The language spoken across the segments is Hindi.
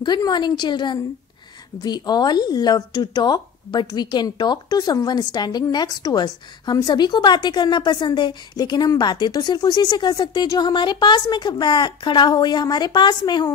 Good morning, children. We all love to talk, but we can talk to someone standing next to us. हम सभी को बातें करना पसंद है लेकिन हम बातें तो सिर्फ़ उसी से कर सकते हैं जो हमारे पास में खड़ा हो या हमारे पास में हो।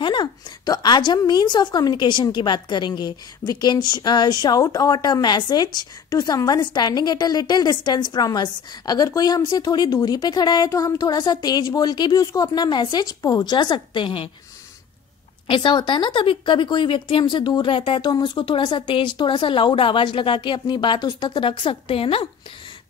है ना? तो आज हम मीन्स ऑफ़ कम्युनिकेशन की बात करेंगे। We can shout out a message to someone standing at a little distance from us अगर कोई हमसे थोड़ी दूरी पे खड़ा है तो हम थोड़ा सा तेज बोल के भी उसको अपना मैसेज पहुँचा सकते हैं। ऐसा होता है ना तभी कभी कोई व्यक्ति हमसे दूर रहता है तो हम उसको थोड़ा सा तेज थोड़ा सा लाउड आवाज़ लगा के अपनी बात उस तक रख सकते हैं ना।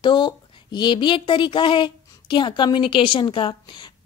तो ये भी एक तरीका है कि हाँ कम्युनिकेशन का।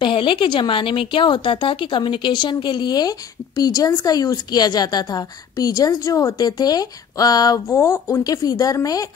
पहले के ज़माने में क्या होता था कि कम्युनिकेशन के लिए पीजन्स का यूज़ किया जाता था। पीजन्स जो होते थे आ, वो उनके फीदर में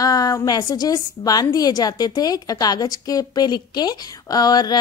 मैसेजेस बाँध दिए जाते थे कागज़ के पे लिख के और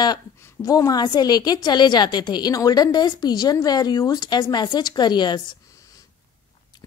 वो वहाँ से लेके चले जाते थे। In olden days pigeon were use as message carriers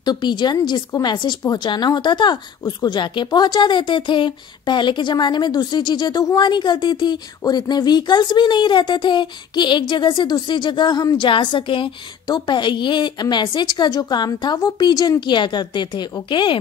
तो पीजन जिसको मैसेज पहुंचाना होता था, उसको जाके पहुँचा देते थे। पहले के जमाने में दूसरी चीज़ें तो हुआ नहीं करती थी, और इतने व्हीकल्स भी नहीं रहते थे कि एक जगह से दूसरी जगह हम जा सकें। तो ये मैसेज का जो काम था, वो पीजन किया करते थे ओके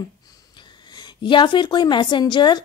या फिर कोई मैसेंजर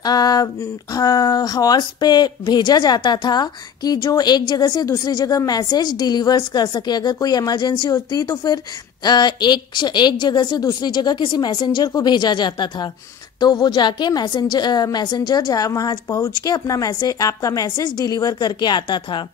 हॉर्स पे भेजा जाता था कि जो एक जगह से दूसरी जगह मैसेज डिलीवर्स कर सके। अगर कोई इमरजेंसी होती तो फिर आ, एक एक जगह से दूसरी जगह किसी मैसेंजर को भेजा जाता था। तो वो जाके मैसेंजर मैसेंजर जा वहाँ पहुँच के अपना मैसेज आपका मैसेज डिलीवर करके आता था।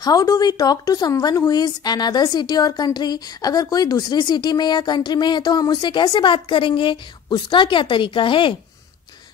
How do we talk to someone who is another city और कंट्री अगर कोई दूसरी सिटी में या कंट्री में है तो हम उससे कैसे बात करेंगे? उसका क्या तरीका है?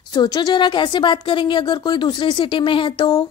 सोचो जरा कैसे बात करेंगे अगर कोई दूसरी सिटी में है तो।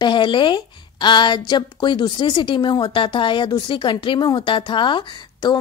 पहले आ, जब कोई दूसरी सिटी में होता था या दूसरी कंट्री में होता था तो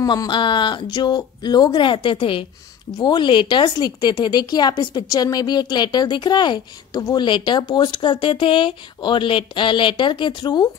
जो लोग रहते थे वो लेटर्स लिखते थे। देखिए आप इस पिक्चर में भी एक लेटर दिख रहा है तो वो लेटर पोस्ट करते थे और लेट, लेटर के थ्रू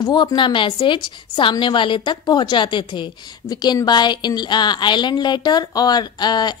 वो अपना मैसेज सामने वाले तक पहुंचाते थे। We can buy inland letter और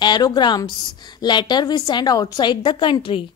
aerogrammes letter we send outside the country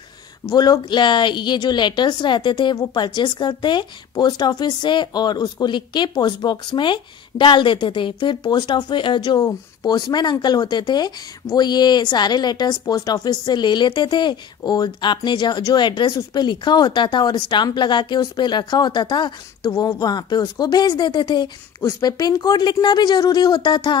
वो लोग ये जो लेटर्स रहते थे, वो परचेस करते पोस्ट ऑफ़िस से और उसको लिख के पोस्ट बॉक्स में डाल देते थे। फिर पोस्ट ऑफ़िस जो पोस्टमैन अंकल होते थे, वो ये सारे लेटर्स पोस्ट ऑफ़िस से ले लेते थे और आपने जो एड्रेस उस पर लिखा होता था और स्टाम्प लगा के उस पर रखा होता था तो वो वहाँ पे उसको भेज देते थे। उस पर पिन कोड लिखना भी ज़रूरी होता था।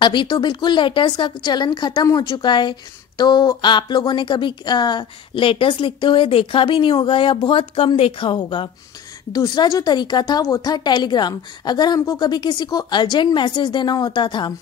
अभी तो बिल्कुल लेटर्स का चलन खत्म हो चुका है। तो आप लोगों ने कभी आ, लेटर्स लिखते हुए देखा भी नहीं होगा या बहुत कम देखा होगा। दूसरा जो तरीका था वो था टेलीग्राम अगर हमको कभी किसी को अर्जेंट मैसेज देना होता था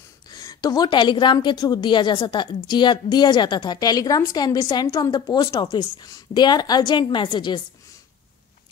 तो वो टेलीग्राम के थ्रू दिया जा सकता दिया, दिया जाता था। Telegrams can be send from the post office they are urgent messages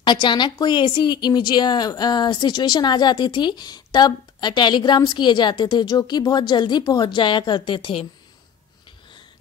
अचानक कोई ऐसी इमिज सिचुएशन आ जाती थी, तब टेलीग्राम्स किए जाते थे, जो कि बहुत जल्दी पहुँच जाया करते थे।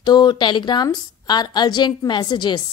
तो telegrams are urgent messages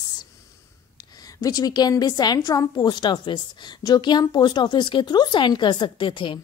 which we can be send from post office जो कि हम पोस्ट ऑफ़िस के थ्रू सेंड कर सकते थे।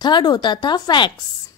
थर्ड होता था फैक्स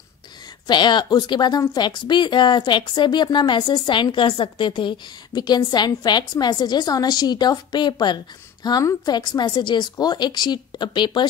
उसके बाद हम फैक्स भी फैक्स से भी अपना मैसेज सेंड कर सकते थे। We can send fax messages on a sheet of paper हम फैक्स मैसेजेस को एक sheet paper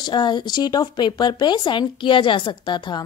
sheet of paper पे सेंड किया जा सकता था।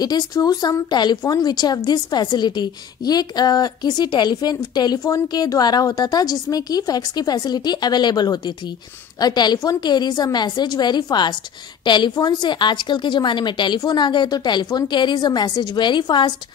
It is through some telephone which have this facility ये uh, किसी टेलीफोन टेलीफोन के द्वारा होता था जिसमें कि फैक्स की फैसिलिटी अवेलेबल होती थी। Telephone carries a message very fast telephone से आजकल के जमाने में टेलीफोन आ गए तो telephone carries a message very fast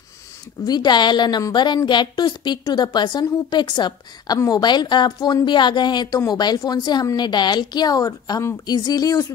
we dial a number and get to speak to the person who picks up अब मोबाइल फ़ोन भी आ गए हैं तो मोबाइल फ़ोन से हमने डायल किया और हम इजीली उस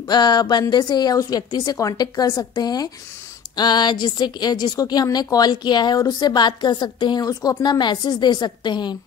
बंदे से या उस व्यक्ति से कांटेक्ट कर सकते हैं जिससे जिसको कि हमने कॉल किया है और उससे बात कर सकते हैं उसको अपना मैसेज दे सकते हैं।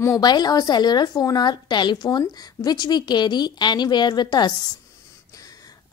मोबाइल और सेलुलर फ़ोन और telephone which we carry anywhere with us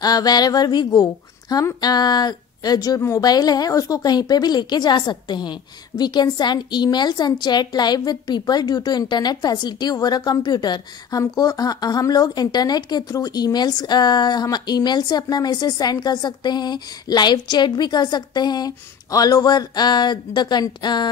wherever we go हम uh, जो मोबाइल है, उसको कहीं पे भी लेके जा सकते हैं। We can send emails and chat live with people due to internet facility over a computer हमको हम लोग इंटरनेट के थ्रू ई मेल्स हम मेल से अपना मैसेज सेंड कर सकते हैं लाइव चैट भी कर सकते हैं ऑल ओवर द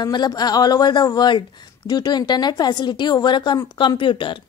मतलब all over the world due to internet facility over a computer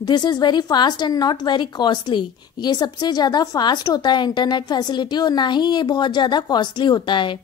this is very fast and not very costly ये सबसे ज़्यादा फास्ट होता है इंटरनेट फैसिलिटी और ना ही ये बहुत ज़्यादा कॉस्टली होता है।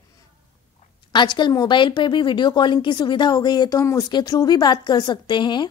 आजकल मोबाइल पे भी वीडियो कॉलिंग की सुविधा हो गई है तो हम उसके थ्रू भी बात कर सकते हैं।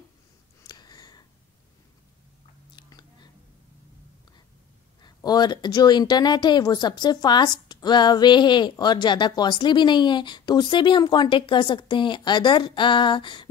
और जो इंटरनेट है वो सबसे फास्ट वे है और ज़्यादा कॉस्टली भी नहीं है तो उससे भी हम कांटेक्ट कर सकते हैं। Other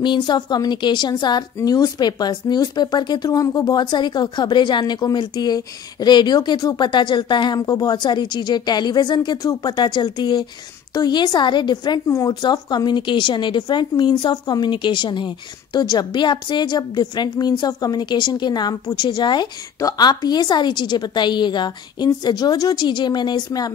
means of communication are newspapers newspaper के थ्रू हमको बहुत सारी खबरें जानने को मिलती है। रेडियो के थ्रू पता चलता है हमको बहुत सारी चीज़ें। टेलीविज़न के थ्रू पता चलती है। तो ये सारे डिफरेंट मोड्स ऑफ़ कम्युनिकेशन है डिफरेंट मीन्स ऑफ़ कम्युनिकेशन है। तो जब भी आपसे, जब डिफरेंट मीन्स ऑफ़ कम्युनिकेशन के नाम पूछे जाए तो आप ये सारी चीज़ें बताइएगा। इन जो जो चीज़ें मैंने इसमें आप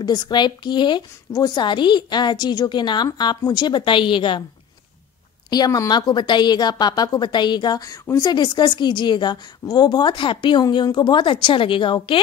डिस्क्राइब की है, वो सारी चीज़ों के नाम आप मुझे बताइएगा। या मम्मा को बताइएगा, पापा को बताइएगा, उनसे डिस्कस कीजिएगा। वो बहुत हैप्पी होंगे, उनको बहुत अच्छा लगेगा ओके